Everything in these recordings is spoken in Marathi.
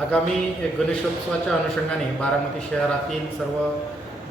आगामी गणेशोत्सवाच्या अनुषंगाने बारामती शहरातील सर्व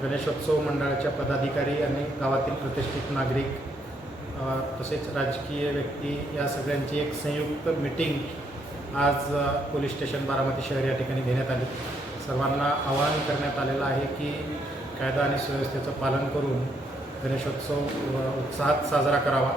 गणेशोत्सव मंडळाच्या पदाधिकारी आणि गावातील प्रतिष्ठित नागरिक तसेच राजकीय व्यक्ती या सगळ्यांची एक संयुक्त मिटिंग आज पोलीस स्टेशन बारामती शहर या ठिकाणी घेण्यात आली. सर्वांना आवाहन करण्यात आलेलं आहे की कायदा आणि सुव्यवस्थेचं पालन करून गणेशोत्सव उत्साहात साजरा करावा.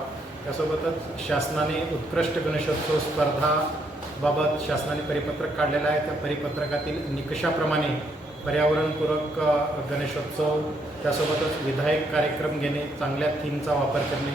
त्यासोबतच शासनाने उत्कृष्ट गणेशोत्सव स्पर्धा बाबत शासनाने परिपत्रक काढलेलं आहे. त्या परिपत्रकातील निकषाप्रमाणे पर्यावरणपूरक गणेशोत्सव त्यासोबतच विधायक कार्यक्रम घेणे चांगल्या थीमचा वापर करणे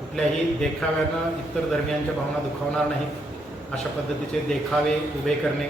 कुठल्याही देखाव्यानं इतर धर्मियांच्या भावना दुखावणार नाहीत अशा पद्धतीचे देखावे उभे करणे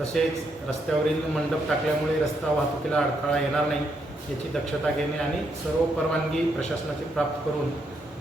तसेच रस्त्यावरील मंडप टाकल्यामुळे रस्ता वाहतुकीला अडथळा येणार नाही याची दक्षता घेणे आणि सर्व परवानगी प्रशासनाची प्राप्त करून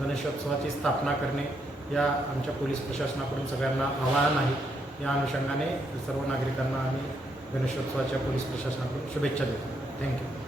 गणेशोत्सवाची स्थापना करणे या आमच्या पोलीस प्रशासनाकडून सगळ्यांना आवाहन आहे. या अनुषंगाने सर्व नागरिकांना आम्ही गणेशोत्सवाच्या पोलीस प्रशासनाकडून शुभेच्छा देतो. थँक्यू